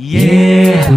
Yeah.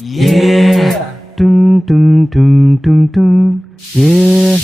Yeah. Dum dum dum dum dum. Yeah.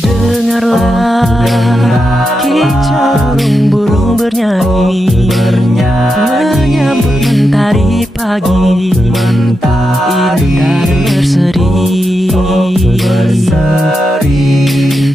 Dengarlah kicau burung-burung bernyanyi Menyambut mentari pagi. Indah dan berseri.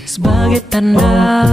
Sebagai tanda.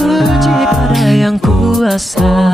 Puji pada yang kuasa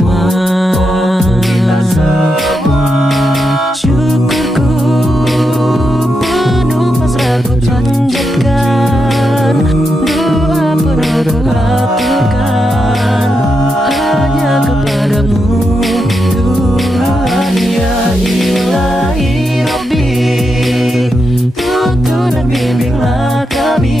bimbinglah kami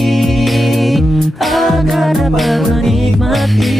Agar dapat menikmati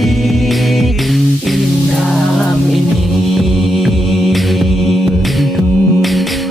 Indah ini.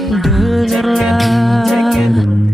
Dengarlah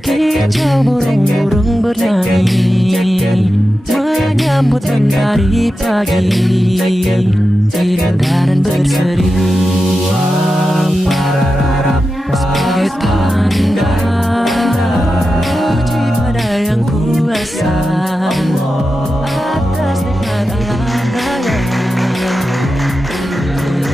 kicau burung-burung bernyanyi Menyambut mentari pagi. Indah dan berseri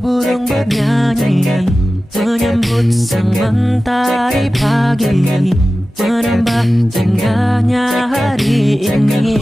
burung bernyanyi Menyambut sang mentari pagi Menambah indahnya hari ini.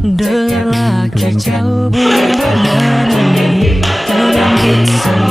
Dengarlah kicau burung bernyanyi Menyambut sang